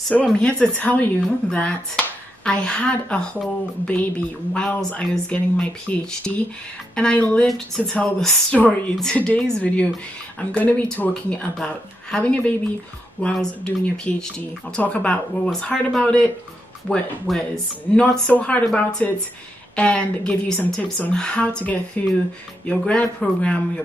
So I'm here to tell you that I had a whole baby whilst I was getting my PhD and I lived to tell the story. In today's video, I'm going to be talking about having a baby whilst doing your PhD. I'll talk about what was hard about it, what was not so hard about it, and give you some tips on how to get through your grad program, your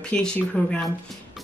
PhD program,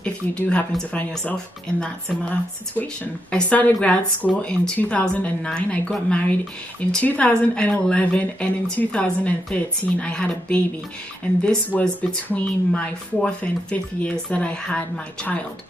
if you do happen to find yourself in that similar situation. I started grad school in 2009. I got married in 2011 and in 2013 I had a baby and this was between my fourth and fifth years that I had my child.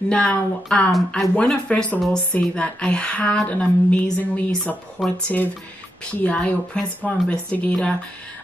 Now, um, I want to first of all say that I had an amazingly supportive PI or principal investigator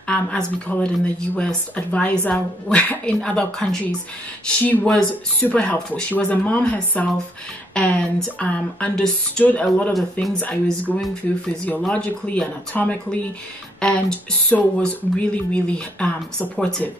um, as we call it in the US, advisor in other countries. She was super helpful. She was a mom herself and um, understood a lot of the things I was going through physiologically, anatomically, and so was really, really um, supportive.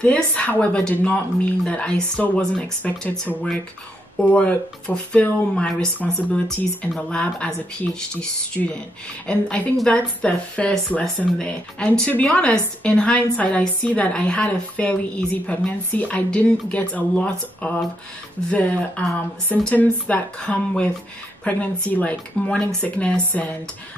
This, however, did not mean that I still wasn't expected to work or fulfill my responsibilities in the lab as a PhD student. And I think that's the first lesson there. And to be honest, in hindsight, I see that I had a fairly easy pregnancy. I didn't get a lot of the um, symptoms that come with pregnancy like morning sickness and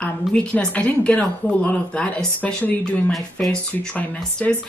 um, weakness. I didn't get a whole lot of that, especially during my first two trimesters.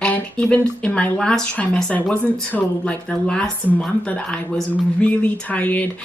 And even in my last trimester, I wasn't till like the last month that I was really tired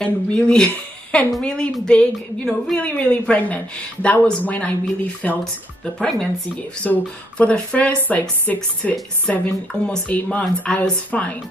and really and really big, you know, really, really pregnant. That was when I really felt the pregnancy. So for the first like six to seven, almost eight months, I was fine.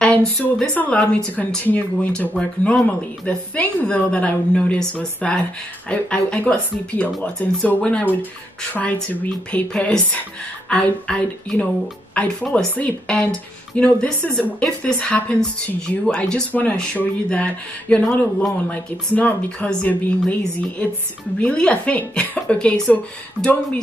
And so this allowed me to continue going to work normally. The thing though that I would notice was that I, I, I got sleepy a lot. And so when I would try to read papers, I, I'd, you know, I'd fall asleep. And, you know, this is, if this happens to you, I just want to assure you that you're not alone. Like, it's not because you're being lazy. It's really a thing. okay. So don't be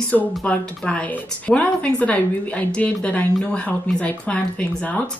so bugged by it. One of the things that I really, I did that I know helped me is I planned things out.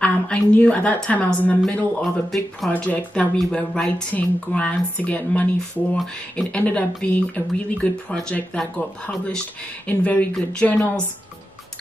Um, I knew at that time I was in the middle of a big project that we were writing grants to get money for. It ended up being a really good project that got published in very good journals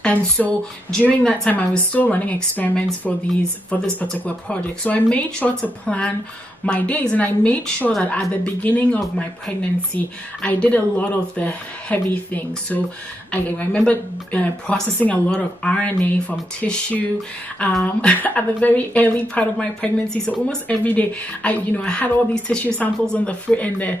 and so during that time i was still running experiments for these for this particular project so i made sure to plan my days and I made sure that at the beginning of my pregnancy I did a lot of the heavy things. So I remember uh, processing a lot of RNA from tissue um, at the very early part of my pregnancy. So almost every day I you know I had all these tissue samples in the in the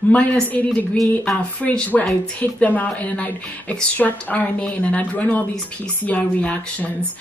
minus 80 degree uh, fridge where I take them out and then I'd extract RNA and then I'd run all these PCR reactions.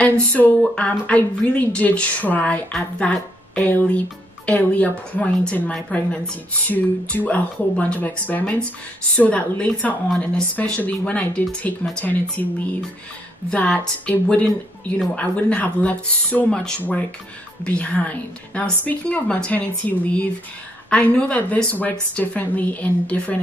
And so um, I really did try at that early earlier point in my pregnancy to do a whole bunch of experiments so that later on and especially when I did take maternity leave that it wouldn't you know I wouldn't have left so much work behind. Now speaking of maternity leave I know that this works differently in different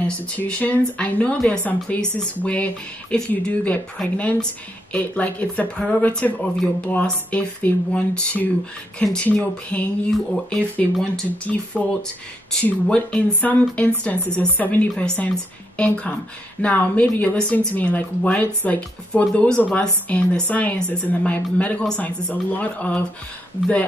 institutions. I know there are some places where if you do get pregnant, it like it's the prerogative of your boss if they want to continue paying you or if they want to default to what in some instances is 70% income. Now, maybe you're listening to me like what like for those of us in the sciences and the biomedical sciences, a lot of the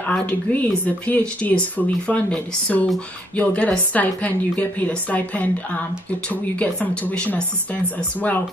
our degrees, the PhD is fully funded. So you'll get a stipend, you get paid a stipend, um, you, you get some tuition assistance as well.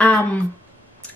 Um,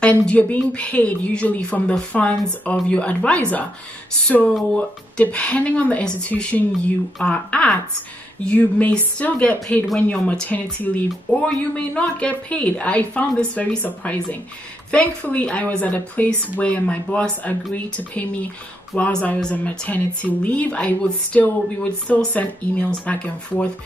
and you're being paid usually from the funds of your advisor. So depending on the institution you are at, you may still get paid when you're on maternity leave or you may not get paid. I found this very surprising. Thankfully, I was at a place where my boss agreed to pay me whilst I was on maternity leave. I would still, we would still send emails back and forth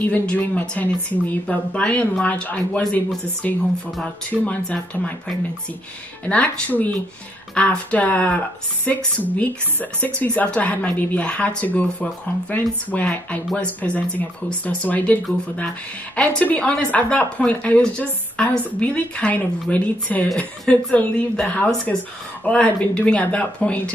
even during maternity leave. But by and large, I was able to stay home for about two months after my pregnancy. And actually, after six weeks, six weeks after I had my baby, I had to go for a conference where I, I, was presenting a poster. So I did go for that. And to be honest, at that point, I was just, I was really kind of ready to, to leave the house because all I had been doing at that point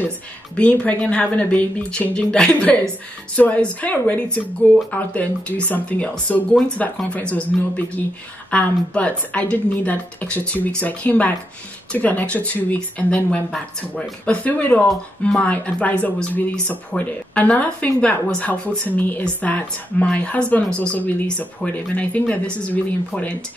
is being pregnant, having a baby, changing diapers. So I was kind of ready to go out there and do something else. So going to that conference was no biggie. Um, but I did need that extra two weeks. So I came back, took an extra two weeks, and then went back to work. But through it all, my advisor was really supportive. Another thing that was helpful to me is that my husband was also really supportive. And I think that this is really important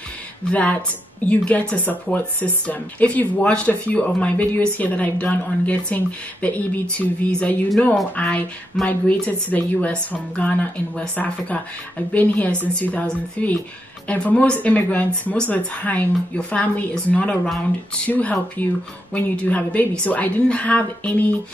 that you get a support system. If you've watched a few of my videos here that I've done on getting the EB2 visa, you know I migrated to the US from Ghana in West Africa. I've been here since 2003. And for most immigrants, most of the time, your family is not around to help you when you do have a baby. So I didn't have any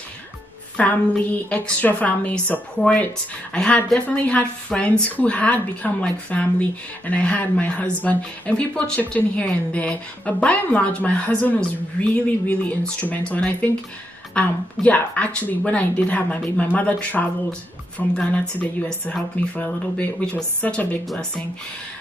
family, extra family support. I had definitely had friends who had become like family and I had my husband and people chipped in here and there. But by and large, my husband was really, really instrumental. And I think, um, yeah, actually when I did have my baby, my mother traveled from Ghana to the US to help me for a little bit, which was such a big blessing.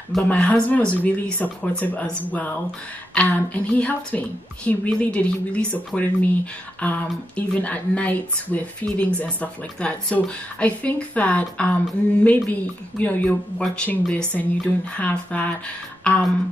But my husband was really supportive as well. Um, and he helped me. He really did. He really supported me um, even at night with feedings and stuff like that. So I think that um, maybe, you know, you're watching this and you don't have that. Um,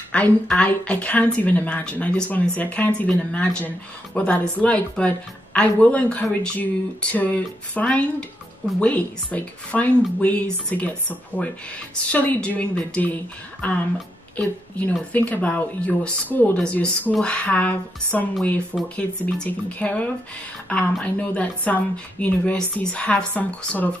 I, I, I can't even imagine. I just want to say I can't even imagine what that is like. But I will encourage you to find ways like find ways to get support. Especially during the day um if you know think about your school does your school have some way for kids to be taken care of? Um, i know that some universities have some sort of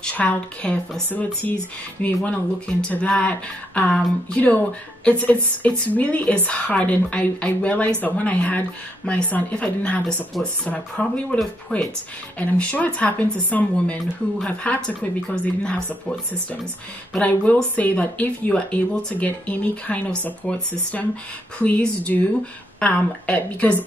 child care facilities. You may want to look into that. Um, you know it's it's it's really is hard and I, I realized that when I had my son if I didn't have the support system I probably would have quit. And I'm sure it's happened to some women who have had to quit because they didn't have support systems. But I will say that if you are able to get any kind of support system please do um, eh, because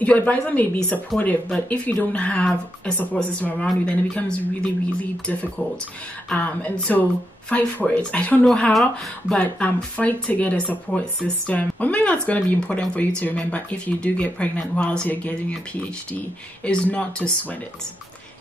your advisor may be supportive, but if you don't have a support system around you, then it becomes really, really difficult. Um, and so fight for it. I don't know how, but um, fight to get a support system. One thing that's going to be important for you to remember if you do get pregnant whilst you're getting your PhD is not to sweat it.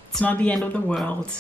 It's not the end of the world.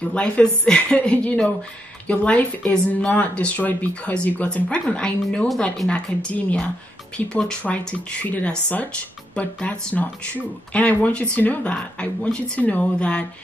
Your life is, you know, your life is not destroyed because you've gotten pregnant. I know that in academia, people try to treat it as such, but that's not true. And I want you to know that. I want you to know that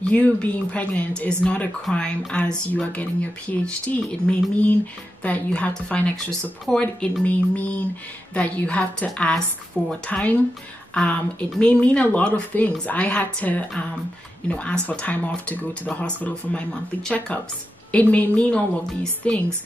you being pregnant is not a crime as you are getting your PhD. It may mean that you have to find extra support. It may mean that you have to ask for time. Um, it may mean a lot of things. I had to, um, you know, ask for time off to go to the hospital for my monthly checkups. It may mean all of these things.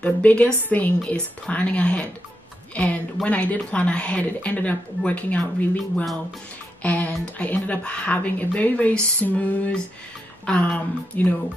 The biggest thing is planning ahead. And when I did plan ahead, it ended up working out really well. And I ended up having a very, very smooth, um, you know,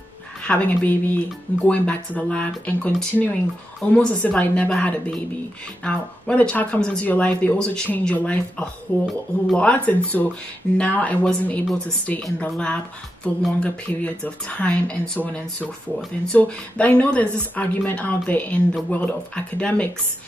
having a baby, going back to the lab, and continuing almost as if I never had a baby. Now, when the child comes into your life, they also change your life a whole lot. And so now I wasn't able to stay in the lab for longer periods of time and so on and so forth. And so I know there's this argument out there in the world of academics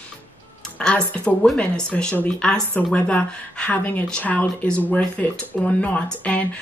as for women especially as to whether having a child is worth it or not and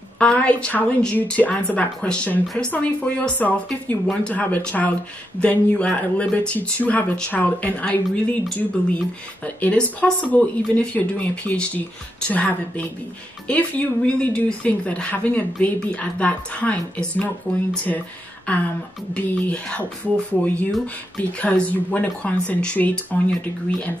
I challenge you to answer that question personally for yourself. If you want to have a child, then you are at liberty to have a child. And I really do believe that it is possible, even if you're doing a PhD, to have a baby. If you really do think that having a baby at that time is not going to um, be helpful for you because you want to concentrate on your degree and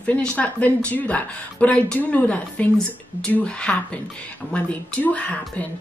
finish that, then do that. But I do know that things do happen. And when they do happen,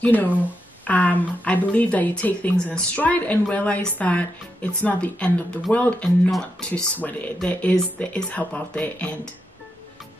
you know, um, I believe that you take things in stride and realize that it's not the end of the world and not to sweat it. There is there is help out there and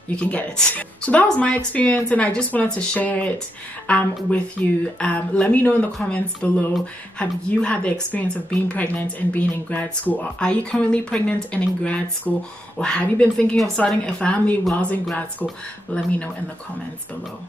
you can get it. So that was my experience and I just wanted to share it um, with you. Um, let me know in the comments below, have you had the experience of being pregnant and being in grad school or are you currently pregnant and in grad school or have you been thinking of starting a family while in grad school? Let me know in the comments below.